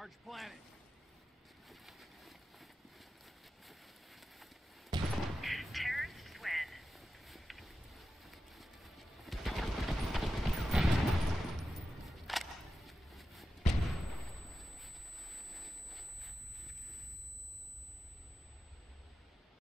charged planet.